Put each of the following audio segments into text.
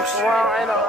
house. Wow, in a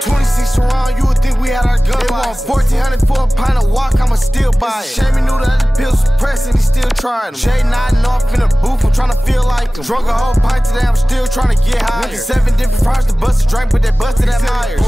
26 around, you would think we had our gun. They want 1400 for a pint of Wock, I'ma still buy it. he knew the other pills was pressing, he still trying them. Jay nodding off in the booth, I'm trying to feel like him. Drunk a whole pint today, I'm still trying to get higher. Went to seven different parts to bust a drink, but they busted at Myers.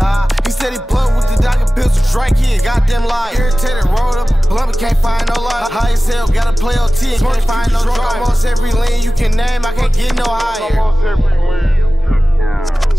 Uh, he said he plugged with the doctor pills to drink, he a Goddamn liar. Irritated can't find no light. High as hell, gotta play OT and can't find no drug. Almost every lane you can name, I can't get no higher.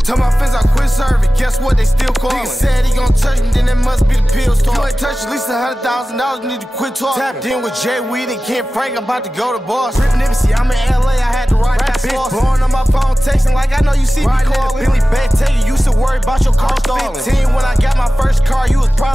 Tell my friends I quit serving, guess what? They still calling. Nigga said he gon' touch me, then it must be the pills talk. You ain't touch at least a hundred thousand dollars, need to quit talking. Tapped in with Jay Weed and Ken Frank, I'm about to go to boss. Rip Nipsey, I'm in LA, I had to write that bitch. Blowing on my phone, texting like I know you see right me calling. Billy Bet tell you used to worry about your car stalling. 15 when I got my first car, you was probably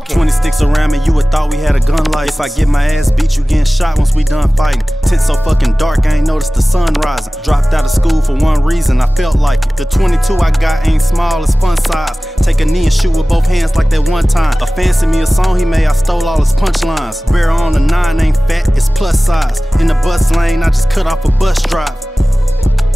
walking. 20 sticks around me, you would thought we had a gun license. If I get my ass beat, you getting shot once we done fighting. Tent so fucking dark, I ain't noticed the sun rising. Dropped out of school for one reason, I felt like it. The 22 I got ain't small, it's fun size. Take a knee and shoot with both hands like that one time. A fancy me a song he made, I stole all his punchlines. Bear on the nine ain't fat, it's plus size. In the bus lane, I just cut off a bus drive.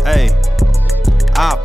Hey.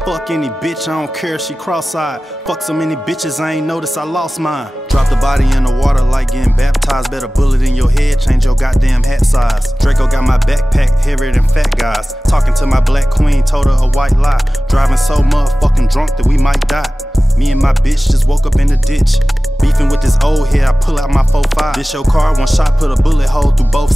Fuck any bitch, I don't care if she cross-eyed. Fuck so many bitches, I ain't noticed I lost mine. Drop the body in the water like getting baptized. Bet a bullet in your head, change your goddamn hat size. Draco got my backpack heavier than fat guys. Talking to my black queen, told her a white lie. Driving so motherfucking drunk that we might die. Me and my bitch just woke up in the ditch. Beefing with this old head, I pull out my 4-5. This your car, one shot, put a bullet hole through both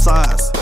sides.